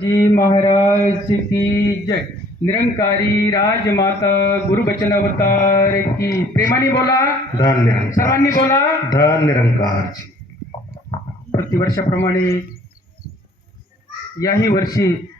जी महाराज की जय। निरंकारी राजमाता गुरुबचन अवतार की। प्रेमाने बोला। धन निरंकार सर्वांनी बोला। धन निरंकार जी। प्रतिवर्षाप्रमाणे याही वर्षी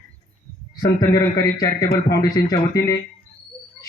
संत निरंकारी चॅरिटेबल फाउंडेशनच्या वतीने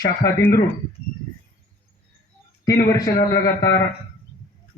शाखा दिंद्रूड तीन वर्ष झालं लगातार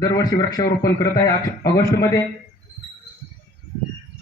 दरवर्षी वृक्षारोपण करत आहे. ऑग- ऑगस्टमध्ये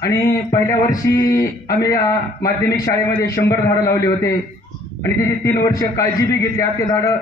आणि पहिल्या वर्षी आम्ही या माध्यमिक शाळेमध्ये शंभर झाडं लावले होते. आणि त्याची तीन वर्ष काळजी बी घेतली. आज ते झाडं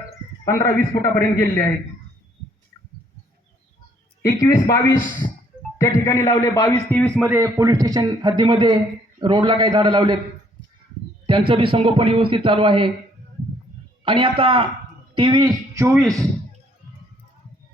पंधरा वीस फुटापर्यंत गेलेले आहेत. एकवीस बावीस त्या ठिकाणी लावले. बावीस तेवीसमध्ये पोलीस स्टेशन हद्दीमध्ये रोडला काही झाडं लावलेत. त्यांचं बी संगोपन व्यवस्थित चालू आहे. आणि आता तेवीस चोवीस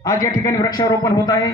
आज या ठिकाणी वृक्षारोपण होत आहे.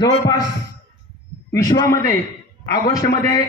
जवळपास विश्वामध्ये ऑगस्टमध्ये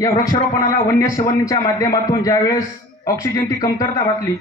या वृक्षारोपणाला वन्य सेवनच्या माध्यमातून ज्यावेळेस ऑक्सिजनची कमतरता भासली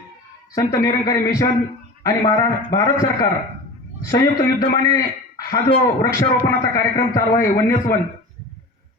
संत निरंकारी मिशन आणि महारा भारत सरकार संयुक्त युद्धमाने हा जो वृक्षारोपणाचा कार्यक्रम चालू आहे वन्यस्वन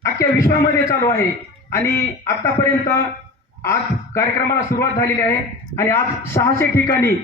अख्ख्या विश्वामध्ये चालू आहे. आणि आत्तापर्यंत आज कार्यक्रमाला सुरुवात झालेली आहे. आणि आज सहाशे ठिकाणी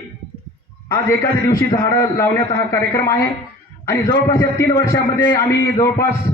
आज एकाच दिवशी झाडं लावण्याचा हा कार्यक्रम आहे. आणि जवळपास या तीन वर्षामध्ये आम्ही जवळपास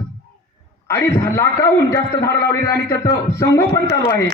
अडीच लाखाहून जास्त झाडं लावलेली आणि त्याचं संगोपन चालू आहे.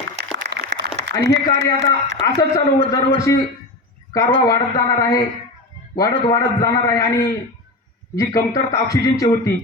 आणि हे कार्य आता असंच चालू दरवर्षी कारवा वाढत जाणार आहे वाढत वाढत जाणार आहे आणि जी कमतरता ऑक्सिजनची होती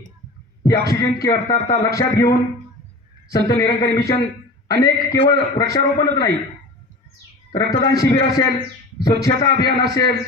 ही ऑक्सिजनची कमतरता लक्षात घेऊन संत निरंकारी मिशन अनेक केवळ वृक्षारोपणच नाही रक्तदान शिबिर असेल स्वच्छता अभियान असेल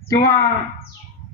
किंवा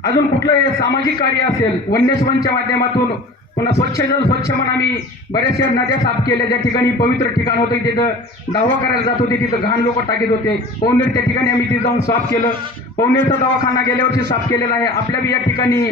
अजून कुठलं सामाजिक कार्य असेल वन्यजीवांच्या माध्यमातून पुन्हा स्वच्छ जल स्वच्छ म्हणा आम्ही बऱ्याचशा नद्या साफ केल्या. ज्या ठिकाणी पवित्र ठिकाण होतं तिथं दावा करायला जात होते. तिथं घाण लोक टाकीत होते. पवनेर त्या ठिकाणी आम्ही तिथं जाऊन साफ केलं. पवनेरचा दवाखाना गेल्या वर्षी साफ केलेला आहे. आपल्या बी या ठिकाणी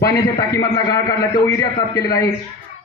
पाण्याच्या टाकीमधला गाळ काढला. तो एरिया साफ केलेला आहे.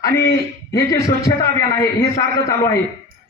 आणि हे जे स्वच्छता अभियान आहे हे सारखं चालू आहे.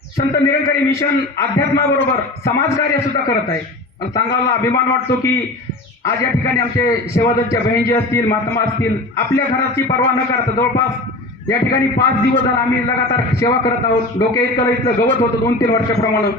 संत निरंकारी मिशन अध्यात्माबरोबर समाजकार्य सुद्धा करत आहे. आणि सांगायला अभिमान वाटतो की आज या ठिकाणी आमचे सेवादलच्या बहिणी असतील महात्मा असतील आपल्या घराची पर्वा न करता जवळपास या ठिकाणी पाच दिवस झाला आम्ही लगातार सेवा करत आहोत. डोके इतकं इथलं गवत होतं दोन तीन वर्षाप्रमाणे.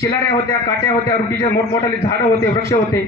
शिलाऱ्या होत्या काट्या होत्या रुटीच्या मोठमोठाले झाडं होते वृक्ष होते.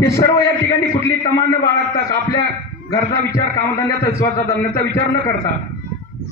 हे सर्व या ठिकाणी कुठली तमान न बाळगता आपल्या घरचा विचार कामधंद्याचा विश्वासाचा धंद्याचा विचार न करता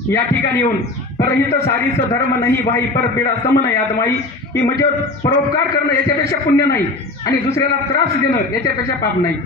या ठिकाणी येऊन परहित सारीच धर्म नाही भाई पर पिढा सम नाही आदमाई। ही म्हणजे परोपकार करणं याच्यापेक्षा पुण्य नाही आणि दुसऱ्याला त्रास देणं याच्यापेक्षा पाप नाही.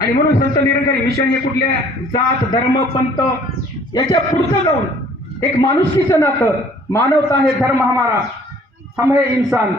आणि म्हणून संत निरंकारी मिशन हे कुठल्या जात धर्म पंत याच्या पुढचं जाऊन एक माणुसकीचं नातं मानवता हे धर्म हमारा. हम है इन्सान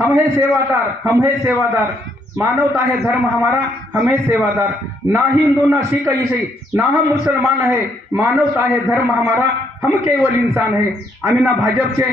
हम है सेवादार हम है सेवादार. मानवता है धर्म हमारा हमें सेवादार। ना हिंदू ना सिख ईसाई ना हम मुसलमान है। मानवता है धर्म हमारा हम केवल इंसान है। आम्ही ना भाजपचे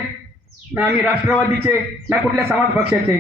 ना आम्ही राष्ट्रवादीचे ना कुठल्या समाज पक्षाचे.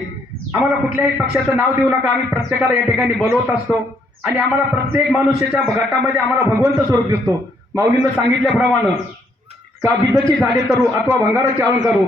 आम्हाला कुठल्याही पक्षाचं नाव देऊ नका आम्ही प्रत्येकाला या ठिकाणी बोलवत असतो. आणि आम्हाला प्रत्येक मनुष्याच्या गटामध्ये आम्हाला भगवंत स्वरूप दिसतो. माऊलीनं सांगितल्याप्रमाणे का बिदची झाले करू अथवा भंगाराची आळून करू?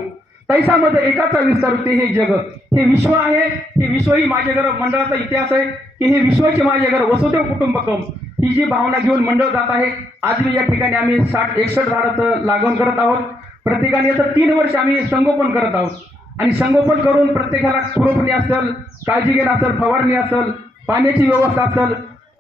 तैसामध्ये एकाचा विस्तार होते हे जग हे विश्व आहे हे विश्व ही माझे घर मंडळाचा इतिहास आहे की हे विश्वाचे माझे घर वसुदेव कुटुंबकम ही जी भावना घेऊन मंडळ जात आहे आज मी या ठिकाणी आम्ही साठ एकसष्ट झाडाचं लागवण करत आहोत. प्रत्येकाने याचं तीन वर्ष आम्ही संगोपन करत आहोत. आणि संगोपन करून प्रत्येकाला खुरपणी असेल काळजी घेणं असेल फवारणी असेल पाण्याची व्यवस्था असेल.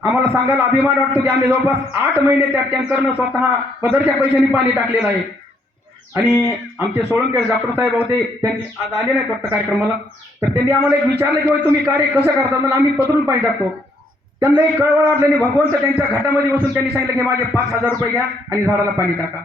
आम्हाला सांगायला अभिमान वाटतो की आम्ही जवळपास आठ महिने त्या टँकरनं स्वतः पदरच्या पैशांनी पाणी टाकलेलं आहे. आणि आमचे सोळंके डॉक्टर साहेब होते त्यांनी आज आले नाही फक्त कार्यक्रमाला. तर त्यांनी आम्हाला एक विचारलं की "होय, तुम्ही कार्य कसं करता? मला आम्ही पदरून पाणी टाकतो. त्यांना एक कळवळ वाटलं आणि भगवंत त्यांच्या घाटामध्ये बसून त्यांनी सांगितलं की माझे पाच हजार रुपये घ्या आणि झाडाला पाणी टाका.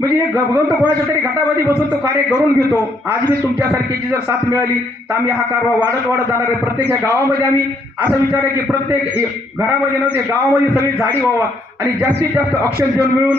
म्हणजे हे भगवंत कोणाच्या तरी घाटामध्ये बसून तो कार्य करून घेतो. आज मी तुमच्यासारखीची जर साथ मिळाली तर आम्ही हा कारवा वाढत वाढत जाणार आहे. प्रत्येक ह्या गावामध्ये आम्ही असं विचार आहे की प्रत्येक घरामध्ये नव्हते गावामध्ये सगळी झाडी व्हावा आणि जास्तीत जास्त ऑक्सिजन मिळून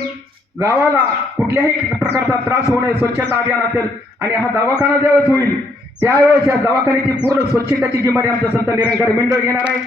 गावाला कुठल्याही प्रकारचा त्रास होऊ नये स्वच्छता अभियान असेल आणि हा दवाखाना ज्यावेळेस होईल त्यावेळेस या दवाखान्याची पूर्ण स्वच्छतेची जिम्मेदारी आमचं संत निरंकारी मंडळ घेणार आहे.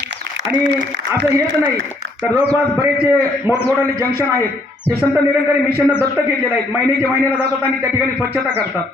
आणि असं हेच नाही तर जवळपास बरेचसे मोठमोठाले जंक्शन आहेत ते संत निरंकारी मिशननं दत्त घेतलेले आहेत. महिन्याच्या महिन्याला जातात आणि त्या ठिकाणी स्वच्छता करतात.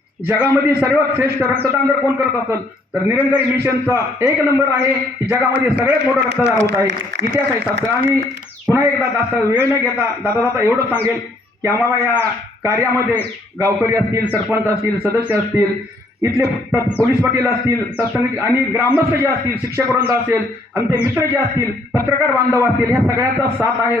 जगामध्ये सर्वात श्रेष्ठ रक्तदान जर कोण करत असेल तर निरंकारी मिशनचा एक नंबर आहे की जगामध्ये सगळ्यात मोठं रक्तदान होत आहे. इतिहास आहे शास्त्र आम्ही पुन्हा एकदा जास्त वेळ न घेता दादा दादा एवढं सांगेल की आम्हाला या कार्यामध्ये गावकरी असतील सरपंच असतील सदस्य असतील इथले पोलीस पाटील असतील तत्संग आणि ग्रामस्थ जे असतील शिक्षक वृंद असेल आमचे मित्र जे असतील पत्रकार बांधव असतील ह्या सगळ्याचा साथ आहे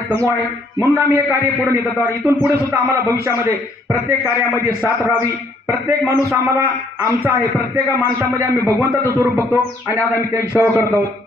समूह आहे. म्हणून आम्ही हे कार्य पुढे नेत आहोत इथून पुढे सुद्धा आम्हाला भविष्यामध्ये प्रत्येक कार्यामध्ये साथ राहावी. प्रत्येक माणूस आम्हाला आमचा आहे. प्रत्येका माणसामध्ये आम्ही भगवंताचं स्वरूप बघतो आणि आज आम्ही त्याची सेवा करत आहोत.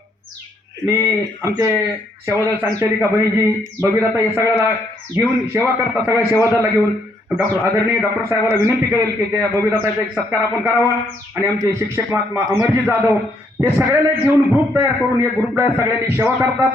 मी आमचे सेवादल संचालिका बहिणीजी बबिराता हे सगळ्याला घेऊन सेवा करता सगळ्या सेवादलला घेऊन डॉक्टर आदरणीय डॉक्टर साहेबाला विनंती करेल की त्या बबिराताचा एक सत्कार आपण करावा आणि आमचे शिक्षक महात्मा अमरजी जाधव हे सगळ्यांना घेऊन ग्रुप तयार करून या ग्रुपला सगळ्यांनी सेवा करतात.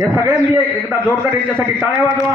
या सगळ्यांनी एकदा जोरदार याच्यासाठी टाळ्या वाजवा.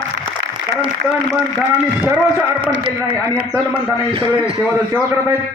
कारण तन मन धनाने सर्वच अर्पण केलेलं आहे आणि या तन मन धनाने सगळे सेवादल सेवा करत आहेत.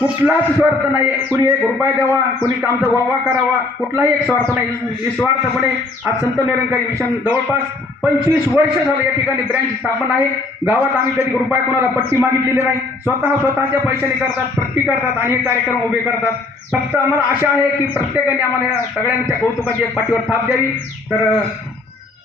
कुठलाच स्वार्थ नाही. कुणी एक रुपया द्यावा कुणी कामचा वावा करावा कुठलाही एक स्वार्थ नाही. निस्वार्थपणे आज संत निरंकारी मिशन जवळपास पंचवीस वर्ष झालं या ठिकाणी ब्रँच स्थापन आहे. गावात आम्ही कधी रुपया कोणाला पट्टी मागितलेली नाही. स्वतः स्वतःच्या पैशाने करतात पट्टी करतात आणि हे कार्यक्रम उभे करतात. फक्त आम्हाला आशा आहे की प्रत्येकाने आम्हाला या सगळ्यांच्या कौतुकाची एक पाठीवर थाप द्यावी. तर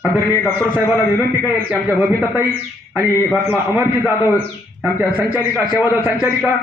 आदरणीय डॉक्टर साहेबाला विनंती करेल की आमच्या बबिताताई आणि महात्मा अमरजी जाधव आमच्या संचालिका सेवादल संचालिका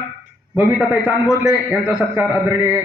बबीताताई चांदबोदले यांचा सत्कार आदरणीय